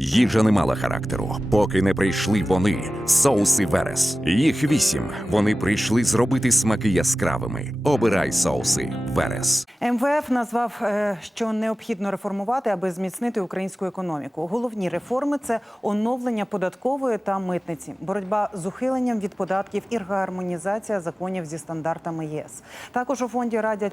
Їжа не мала характеру, поки не прийшли вони, соуси Верес. Їх вісім. Вони прийшли зробити смаки яскравими. Обирай соуси Верес. МВФ назвав, е, що необхідно реформувати, аби зміцнити українську економіку. Головні реформи це оновлення податкової та митниці, боротьба з ухиленням від податків і гармонізація законів зі стандартами ЄС. Також у фонді радять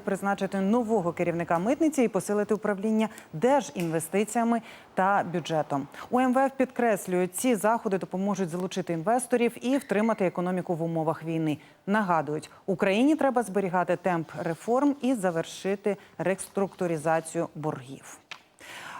призначити нового керівника митниці і посилити управління держінвестиціями та бюджетом. У МВФ підкреслюють, ці заходи допоможуть залучити інвесторів і втримати економіку в умовах війни. Нагадують, Україні треба зберігати темп реформ і завершити реструктуризацію боргів.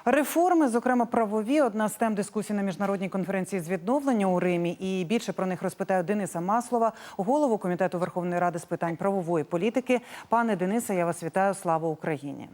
Реформи, зокрема правові, одна з тем дискусії на міжнародній конференції з відновлення у Римі. І більше про них розпитаю Дениса Маслова, голову комітету Верховної Ради з питань правової політики. Пане Денисе, я вас вітаю. Слава Україні!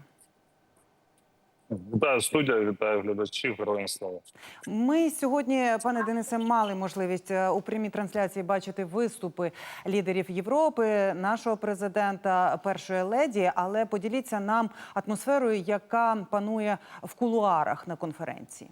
Вітаю студія, вітаю глядачів. Героям слава. Ми сьогодні, пане Денисе, мали можливість е, у прямій трансляції бачити виступи лідерів Європи, нашого президента, першої леді. Але поділіться нам атмосферою, яка панує в кулуарах на конференції.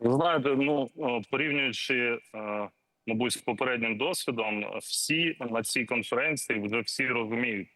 Ви знаєте, ну е, порівнюючи, е, мабуть, з попереднім досвідом, всі на цій конференції вже всі розуміють.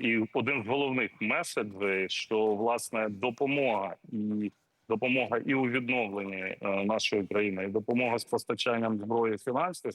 І один з головних меседжів, що власне допомога і допомога і у відновленні е, нашої країни, і допомога з постачанням зброї фінансів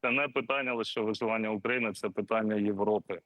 це не питання лише виживання України, це питання Європи.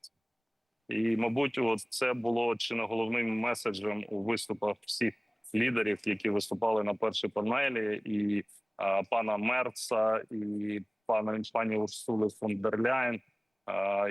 І, мабуть, от це було чи не головним меседжем у виступах всіх лідерів, які виступали на першій панелі, і а, пана Мерца, і пана пані Урсули фон дер Ляйн.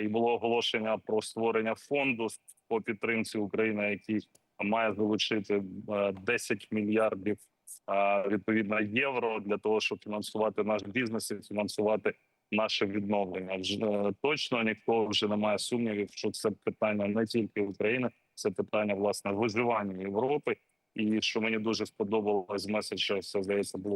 І було оголошення про створення фонду по підтримці України, який має залучити е, 10 мільярдів а, відповідно євро для того, щоб фінансувати наш бізнес і фінансувати наше відновлення. Вже е, точно ніхто вже не має сумнівів, що це питання не тільки України, це питання власне виживання Європи. І що мені дуже сподобалось з меседжа, це здається, було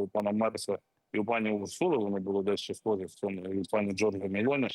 у пана Мерса і у пані Урсули. Вони були дещо схожі в цьому і у пані Джорджа Мільйоні.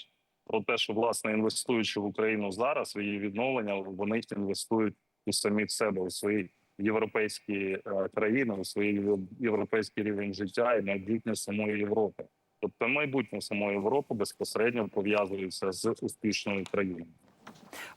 Про те, що власне інвестуючи в Україну зараз в її відновлення, вони інвестують у самі себе у свої європейські е, країни, у свій європейський рівень життя і майбутнє самої Європи. Тобто майбутнє самої Європи безпосередньо пов'язується з успішною країною.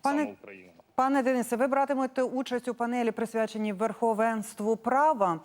Пане Саме Пане Денисе, ви братимете участь у панелі, присвяченій верховенству права.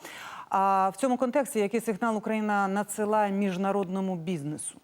А в цьому контексті який сигнал Україна надсилає міжнародному бізнесу?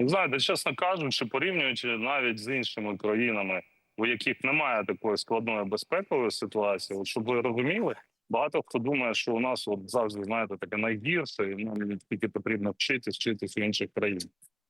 І Знаєте, чесно кажучи, порівнюючи навіть з іншими країнами, у яких немає такої складної безпекової ситуації, от щоб ви розуміли, багато хто думає, що у нас от завжди знаєте таке найгірше, і нам тільки потрібно вчитись, вчитись у інших країн.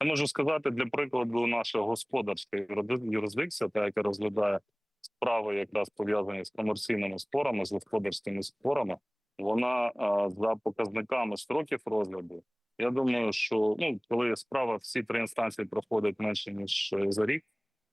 Я можу сказати для прикладу, наша господарська юрисди- юрисдикція, та яка розглядає справи, якраз пов'язані з комерційними спорами, з господарськими спорами, вона за показниками строків розгляду. Я думаю, що ну коли справа всі три інстанції проходить менше ніж е, за рік,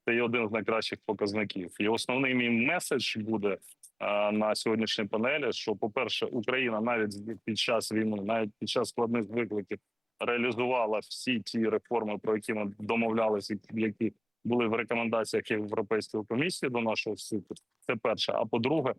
це є один з найкращих показників. І основний мій меседж буде а, на сьогоднішній панелі: що, по-перше, Україна навіть під час війни, навіть під час складних викликів, реалізувала всі ті реформи, про які ми домовлялися, які були в рекомендаціях Європейської комісії до нашого суду. Це перше. А по-друге,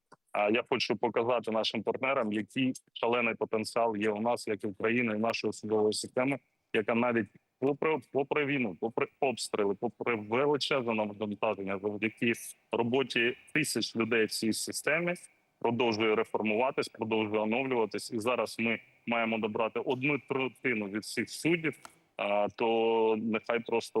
я хочу показати нашим партнерам, який шалений потенціал є у нас, як і в країні, і нашої судової системи, яка навіть попри попри війну, попри обстріли, попри величезне навантаження, завдяки роботі тисяч людей в цій системі, продовжує реформуватись, продовжує оновлюватись. І зараз ми маємо добрати одну третину від всіх суддів. А то нехай просто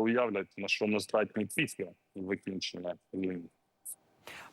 уявлять на що ми здатні після закінчення війни.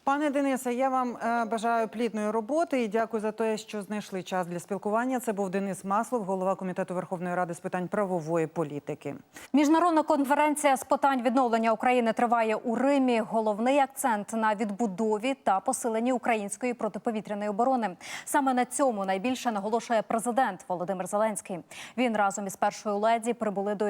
Пане Денисе, я вам е, бажаю плідної роботи і дякую за те, що знайшли час для спілкування. Це був Денис Маслов, голова комітету Верховної Ради з питань правової політики. Міжнародна конференція з питань відновлення України триває у Римі. Головний акцент на відбудові та посиленні української протиповітряної оборони. Саме на цьому найбільше наголошує президент Володимир Зеленський. Він разом із першою леді прибули до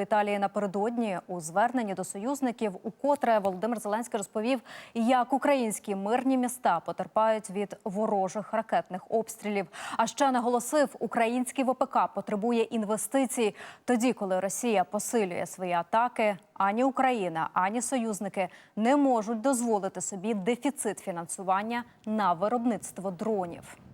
Італії напередодні у зверненні до союзників. Укотре Володимир Зеленський розповів, як українські мирні міста потерпають від ворожих ракетних обстрілів. А ще наголосив, український ВПК потребує інвестицій. Тоді, коли Росія посилює свої атаки, ані Україна, ані союзники не можуть дозволити собі дефіцит фінансування на виробництво дронів.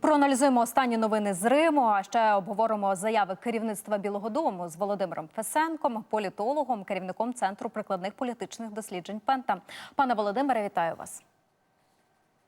Проаналізуємо останні новини з Риму. А ще обговоримо заяви керівництва Білого Дому з Володимиром Фесенком, політологом, керівником центру прикладних політичних досліджень Пента. Пане Володимире, вітаю вас.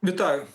Вітаю.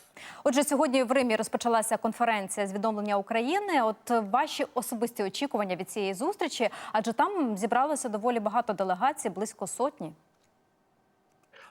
Отже, сьогодні в Римі розпочалася конференція з відновлення України. От ваші особисті очікування від цієї зустрічі, адже там зібралося доволі багато делегацій, близько сотні.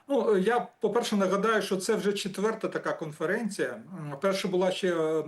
Ну я по-перше нагадаю, що це вже четверта така конференція. Перша була ще е,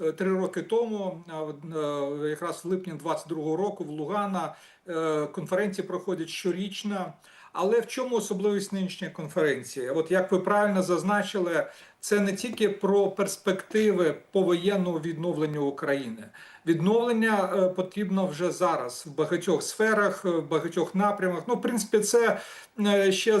е, три роки тому, е, е, якраз в липні 22-го року в Лугана. Е, Конференції проходять щорічно. Але в чому особливість нинішньої конференції? От як ви правильно зазначили, це не тільки про перспективи повоєнного відновлення України. Відновлення е, потрібно вже зараз в багатьох сферах, е, в багатьох напрямах. Ну, в принципі, це е, ще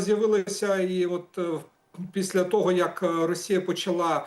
з'явилося і от після того, як Росія почала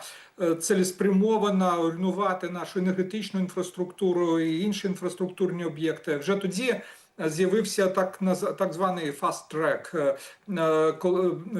цілеспрямовано руйнувати нашу енергетичну інфраструктуру і інші інфраструктурні об'єкти. Вже тоді з'явився так наз- так званий фаст-трек, е,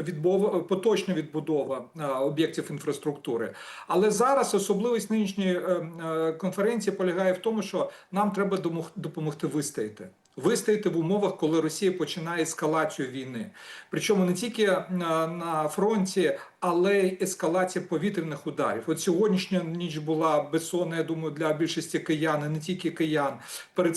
відбудова, поточна відбудова е, об'єктів інфраструктури. Але зараз особливість нинішньої е, конференції полягає в тому, що нам треба допомогти вистояти. Вистояти в умовах, коли Росія починає ескалацію війни. Причому не тільки на, на фронті, але й ескалація повітряних ударів. От сьогоднішня ніч була безсонна, я думаю, для більшості киян, і не тільки киян. Перед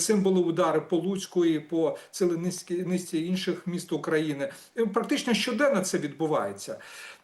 цим були удари по Луцьку і по цілій низці, інших міст України. Практично щоденно це відбувається.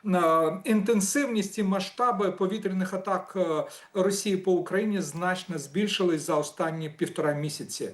Е, Інтенсивність і масштаби повітряних атак е, Росії по Україні значно збільшились за останні півтора місяці.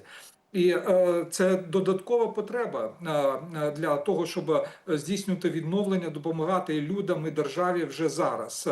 І е, це додаткова потреба е, е, для того, щоб здійснювати відновлення, допомагати людям і державі вже зараз.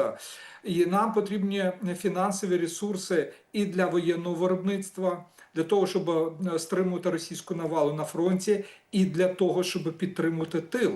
І нам потрібні фінансові ресурси і для воєнного виробництва, для того, щоб стримувати російську навалу на фронті, і для того, щоб підтримувати тил.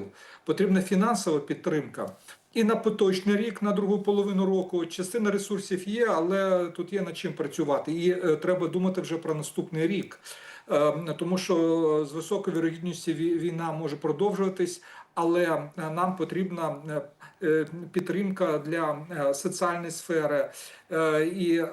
Потрібна фінансова підтримка. І на поточний рік, на другу половину року, частина ресурсів є, але тут є над чим працювати. І треба думати вже про наступний рік. Е, Тому що з високою вірогідністю ві- війна може продовжуватись, але е, нам потрібна е, е, підтримка для е, соціальної сфери е, і е,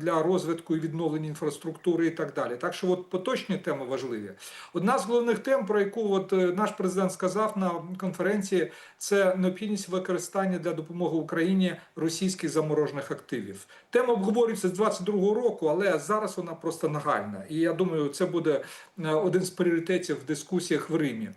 для розвитку і відновлення інфраструктури і так далі. Так що от поточні теми важливі. Одна з головних тем, про яку от е, наш президент сказав на конференції, це необхідність використання для допомоги Україні російських заморожених активів. Тема обговорюється з 22-го року, але зараз вона просто нагальна. І я думаю, це буде е, один з пріоритетів в дискусіях в Римі.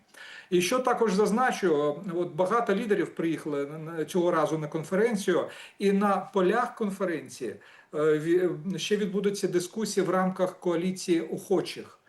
І що також зазначу, от багато лідерів приїхали цього разу на конференцію, і на полях конференції е, ще відбудуться дискусії в рамках коаліції охочих.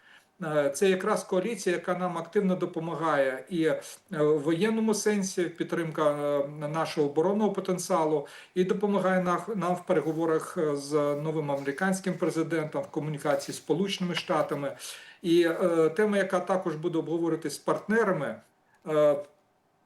Е, Це якраз коаліція, яка нам активно допомагає і е, в воєнному сенсі підтримка е, нашого оборонного потенціалу, і допомагає нам- в переговорах з новим американським президентом в комунікації з Сполученими Штатами. І тема, яка також буде обговорюватись з партнерами,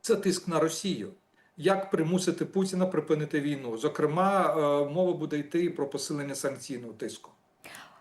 це тиск на Росію. Як примусити Путіна припинити війну? Зокрема, мова буде йти про посилення санкційного тиску.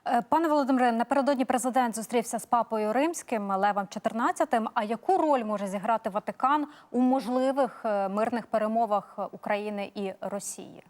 Е, Пане Володимире, напередодні президент зустрівся з папою римським Левом XIV. А яку роль може зіграти Ватикан у можливих е, мирних перемовах України і Росії?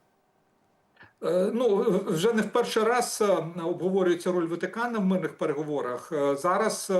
Е, Ну вже не в перший раз обговорюється роль Ватикана в мирних переговорах. Зараз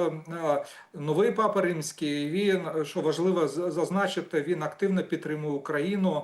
новий папа римський. Він що важливо зазначити, він активно підтримує Україну.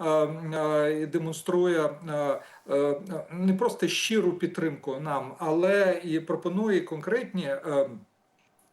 Е, е, Демонструє е, не просто щиру підтримку нам, але і пропонує конкретні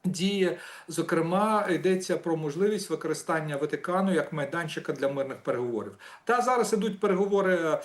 дії. Зокрема, йдеться про можливість використання Ватикану як майданчика для мирних переговорів. Та зараз ідуть переговори е,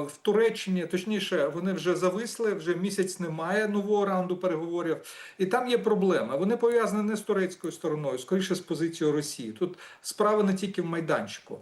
в Туреччині, точніше, вони вже зависли, вже місяць немає нового раунду переговорів, і там є проблеми. Вони пов'язані не з турецькою стороною, скоріше з позицією Росії. Тут справа не тільки в майданчику,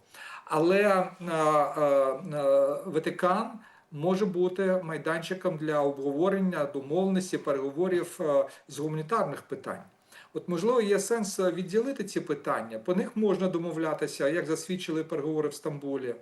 але е, е, е, Ватикан може бути майданчиком для обговорення домовленості переговорів з гуманітарних питань. От можливо є сенс е, відділити ці питання. По них можна домовлятися, як засвідчили переговори в Стамбулі.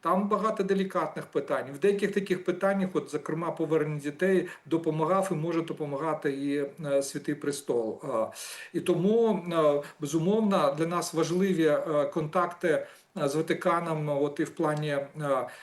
Там багато делікатних питань. В деяких таких питаннях, от зокрема повернення дітей, допомагав і може допомагати і е, Святий Престол. І тому е, безумовно для нас важливі контакти. З Ватиканом, от і в плані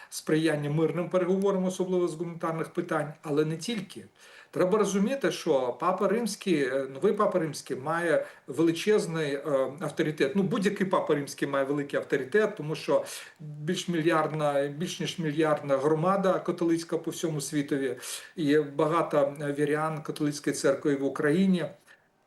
сприяння мирним переговорам, особливо з гуманітарних питань, але не тільки. Треба розуміти, що папа римський, е, новий папа римський має величезний е, авторитет. Ну, будь-який папа римський має великий авторитет, тому що більш мільярдна, більш ніж мільярдна громада католицька по всьому світові, і багато е, вірян католицької церкви в Україні.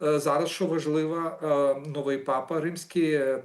Е, Зараз що важливо, е, новий папа римський е,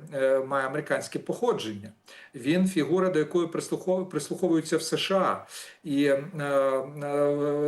має американське походження. Він фігура, до якої прислуховуються в США, і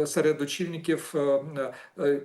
серед очільників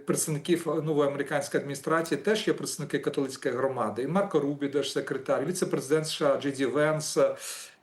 представників нової американської адміністрації теж є представники католицької громади. І Марко Рубі, держсекретар, віце-президент США Джей Ді Венс.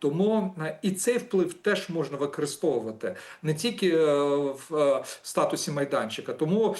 Тому е, і цей вплив теж можна використовувати не тільки е, в е, статусі майданчика. Тому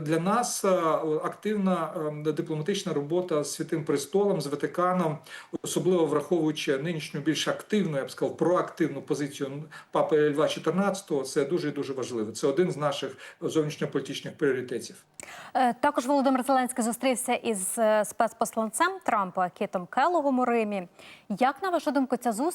для нас активна дипломатична робота з святим престолом, з Ватиканом, особливо враховуючи нинішню більш активну, я б сказав, проактивну позицію папи Льва XIV, це дуже дуже важливо. Це один з наших зовнішньополітичних пріоритетів. Також Володимир Зеленський зустрівся із спецпосланцем Трампа Кітом Келлогом у Римі. Як на вашу думку, ця зустріч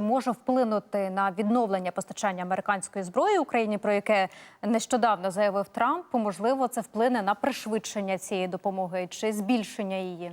може вплинути на відновлення постачання американської зброї Україні, про яке нещодавно заявив Трамп? Можливо, це вплине на пришвидшення цієї допомоги чи збільшення її?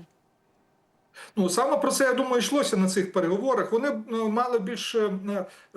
Ну саме про це я думаю, йшлося на цих переговорах. Вони е, мали більш е,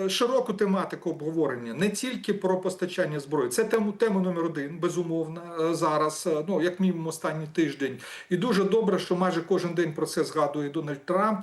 е, широку тематику обговорення, не тільки про постачання зброї. Це тему тема номер один, безумовно, зараз. Ну як мінімум останній тиждень. І дуже добре, що майже кожен день про це згадує Дональд Трамп.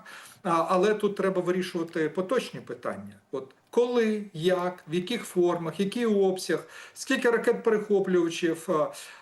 Але тут треба вирішувати поточні питання. От коли, як, в яких формах, який обсяг, скільки ракет перехоплювачів.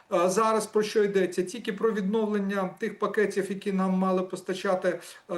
Зараз про що йдеться? Тільки про відновлення тих пакетів, які нам мали постачати е,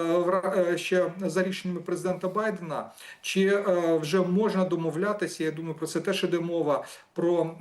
е, ще за рішеннями президента Байдена, чи е, вже можна домовлятися? Я думаю, про це теж іде мова про.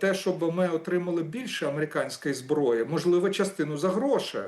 Те, щоб ми отримали більше американської зброї, можливо, частину за гроші.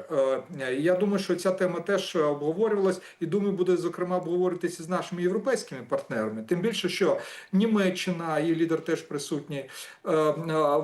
Я думаю, що ця тема теж обговорювалась, і думаю, буде зокрема обговорюватися з нашими європейськими партнерами. Тим більше, що Німеччина, її лідер теж присутній,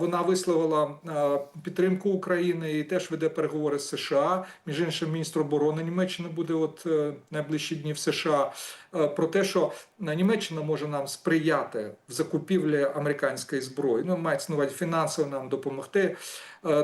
вона висловила е, підтримку України і теж веде переговори з США. Між іншим, міністр оборони Німеччини буде от е, найближчі дні в США. е, Про те, що Німеччина може нам сприяти в закупівлі американської зброї. Ну, мається на увазі фінансово нам допомогти.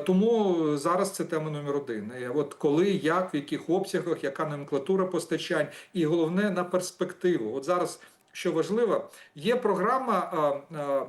Тому зараз це тема номер один. От коли, як, в яких обсягах, яка номенклатура постачань, і головне на перспективу. От зараз. Що важливо, є програма а, а,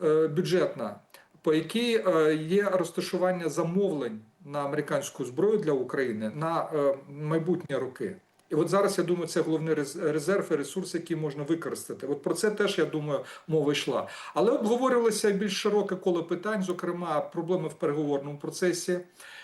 а, бюджетна, по якій е, є розташування замовлень на американську зброю для України на е, майбутні роки. І от зараз я думаю, це головний резерв і ресурс, який можна використати. От про це теж я думаю, мова йшла. Але обговорювалося більш широке коло питань, зокрема проблеми в переговорному процесі.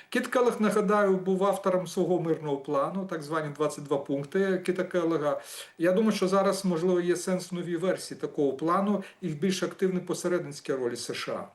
Кіт Келег, нагадаю, був автором свого мирного плану, так звані 22 пункти Кіта Келега. Я думаю, що зараз можливо є сенс в новій версії такого плану і в більш активній посередницькій ролі США.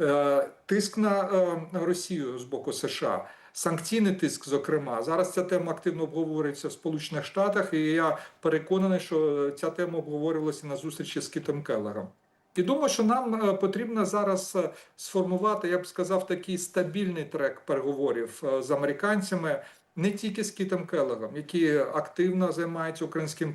Е, Тиск на е, Росію з боку США. Санкційний тиск, зокрема, зараз ця тема активно обговорюється в Сполучених Штатах, і я переконаний, що ця тема обговорювалася на зустрічі з Кітом Келлером. І думаю, що нам е, потрібно зараз сформувати, я б сказав, такий стабільний трек переговорів з американцями, не тільки з Кітом Келлером, який активно займається українським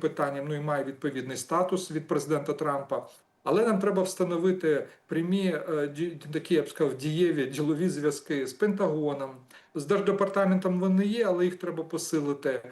питанням, ну і має відповідний статус від президента Трампа. Але нам треба встановити прямі е, такі, я б сказав, дієві ділові зв'язки з Пентагоном, з держдепартаментом вони є, але їх треба посилити.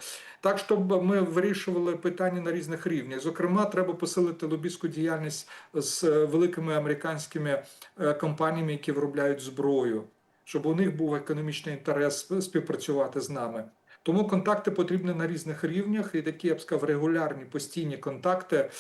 Так, щоб ми вирішували питання на різних рівнях. Зокрема, треба посилити лобістську діяльність з е, великими американськими е, компаніями, які виробляють зброю, щоб у них був економічний інтерес співпрацювати з нами. Тому контакти потрібні на різних рівнях, і такі я б сказав регулярні постійні контакти.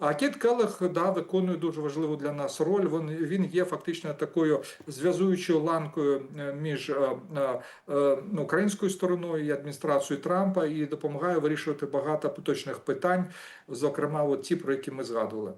А Кіт Келех да, виконує дуже важливу для нас роль. Він, він є фактично такою зв'язуючою ланкою е, між е, е, е, ну, українською стороною і адміністрацією Трампа і допомагає вирішувати багато поточних питань, зокрема, от ті, про які ми згадували.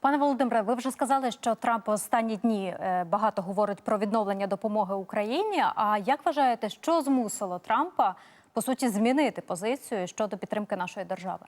Пане Володимире, ви вже сказали, що Трамп останні дні е, багато говорить про відновлення допомоги Україні. А як вважаєте, що змусило Трампа по суті змінити позицію щодо підтримки нашої держави?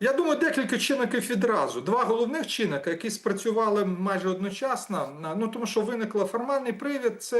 Я думаю, декілька чинників відразу. Два головних чинника, які спрацювали майже одночасно. Ну тому що виникла формальний привід. Це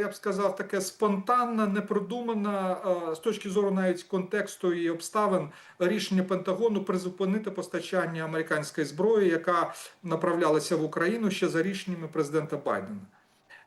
я б сказав таке спонтанне, непродумане е, з точки зору навіть контексту і обставин рішення Пентагону призупинити постачання американської зброї, яка направлялася в Україну ще за рішеннями президента Байдена.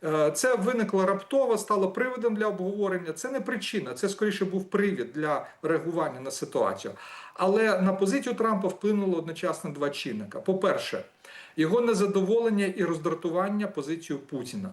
Е, Це виникло раптово, стало приводом для обговорення. Це не причина, це скоріше був привід для реагування на ситуацію. Але на позицію Трампа вплинуло одночасно два чинника. По-перше, його незадоволення і роздратування позицією Путіна.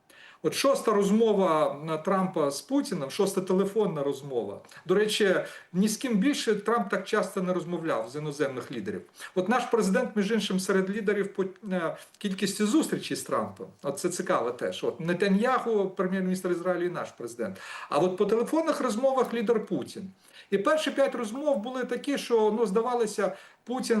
От шоста розмова Трампа з Путіним, шоста телефонна розмова. До речі, ні з ким більше Трамп так часто не розмовляв з іноземних лідерів. От наш президент, між іншим, серед лідерів по е, кількості зустрічей з Трампом. От це цікаво теж. От Нетаньяху, прем'єр-міністр Ізраїлю, і наш президент. А от по телефонних розмовах лідер Путін. І перші п'ять розмов були такі, що ну здавалося, Путін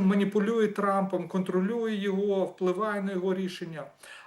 маніпулює Трампом, контролює його, впливає на його рішення.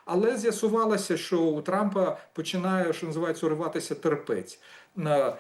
Але з'ясувалося, що у Трампа починає, що називається, уриватися терпець. Е,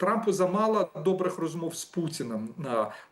Трампу замало добрих розмов з Путіним.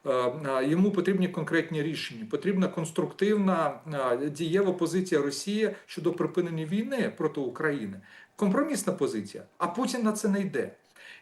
Е, йому потрібні конкретні рішення. Потрібна конструктивна е, дієва позиція Росії щодо припинення війни проти України. Компромісна позиція. А Путін на це не йде.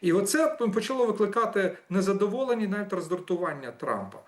І оце почало викликати незадоволення, навіть роздратування Трампа.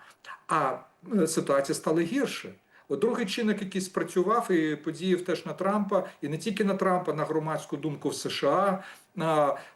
А ситуація стала гірше. Другий чинник, який спрацював і подіяв теж на Трампа, і не тільки на Трампа, на громадську думку в США.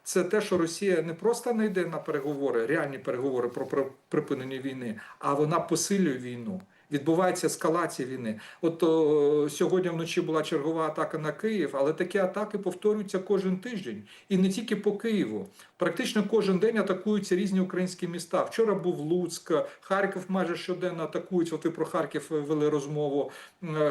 Це те, що Росія не просто не йде на переговори, реальні переговори про припинення війни, а вона посилює війну. Відбувається ескалація війни. От о, сьогодні вночі була чергова атака на Київ, але такі атаки повторюються кожен тиждень, і не тільки по Києву. Практично кожен день атакуються різні українські міста. Вчора був Луцьк, Харків майже щоденно атакують. От ви про Харків вели розмову. Е,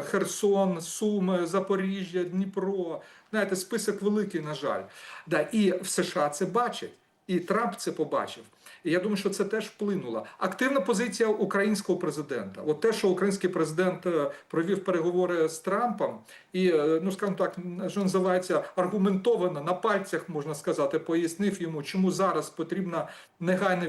Херсон, Суми, Запоріжжя, Дніпро. Знаєте, список великий, на жаль. Да, і в США це бачать. І Трамп це побачив. І я думаю, що це теж вплинуло. Активна позиція українського президента. От те, що український президент е, провів переговори з Трампом, і е, ну скажімо так, що називається аргументовано на пальцях, можна сказати, пояснив йому, чому зараз потрібно негайне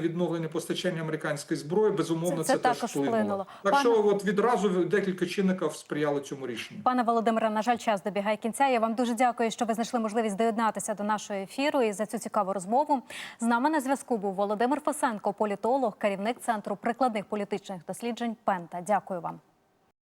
відновлення постачання американської зброї. Безумовно, Це- це, це теж вплинуло. вплинуло. Так Пане- що, от відразу декілька чинників сприяли цьому рішенню. Пане Володимире, на жаль, час добігає кінця. Я вам дуже дякую, що ви знайшли можливість доєднатися до нашого ефіру і за цю цікаву розмову. З нами на зв'язку був Володимир Фасенко, політолог, керівник центру прикладних політичних досліджень Пента. Дякую вам.